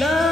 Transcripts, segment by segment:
The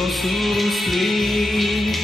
those who sleep.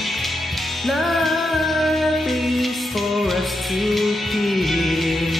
Life is for us to keep.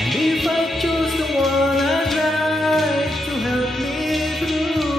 And if I chose the one I'd like to help me through,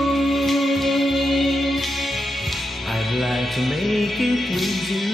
I'd like to make it with you.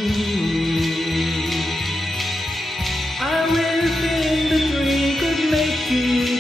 I really think that we could make it,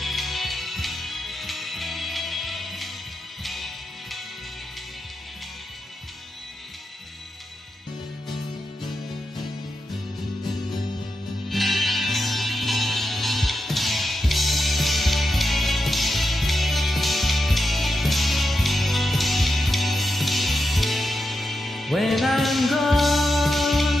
When I'm gone,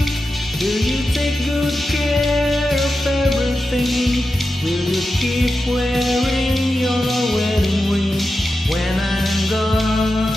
will you take good care of everything? Will you keep wearing your wedding ring when I'm gone?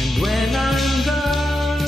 And when I'm gone,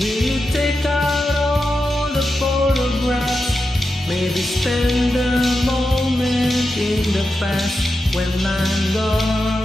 will you take out all the photographs? Maybe spend a moment in the past when I'm gone.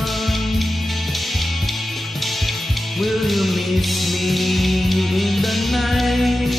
Will you miss me in the night?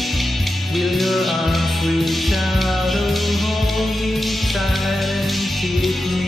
Will your arms reach out to hold me tight and keep me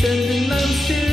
pretending I'm still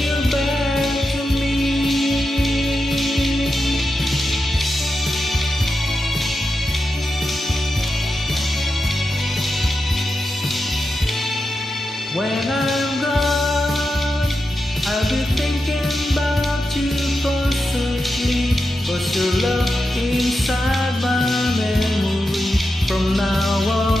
from now on.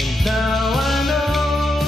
And now I know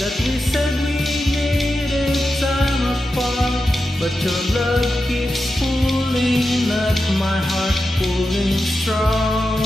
that we said we needed time apart. But your love keeps pulling at my heart, pulling strong.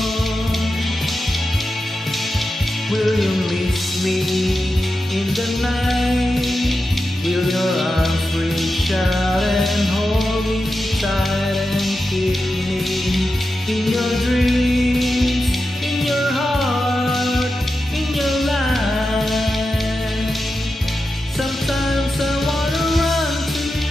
Will you miss me in the night?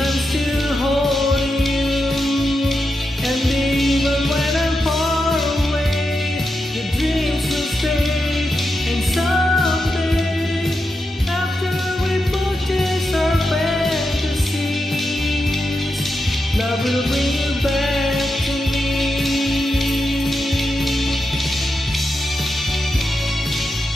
I'm still holding you. And even when I'm far away, dreams will stay. And someday, after we purchase our fantasies, love will bring you back.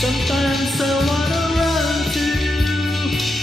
Sometimes I wanna run to,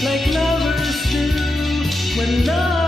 like lovers do, when love.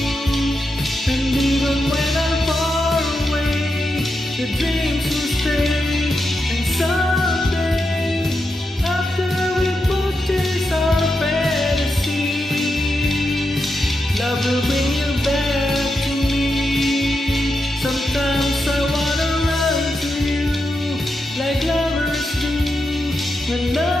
to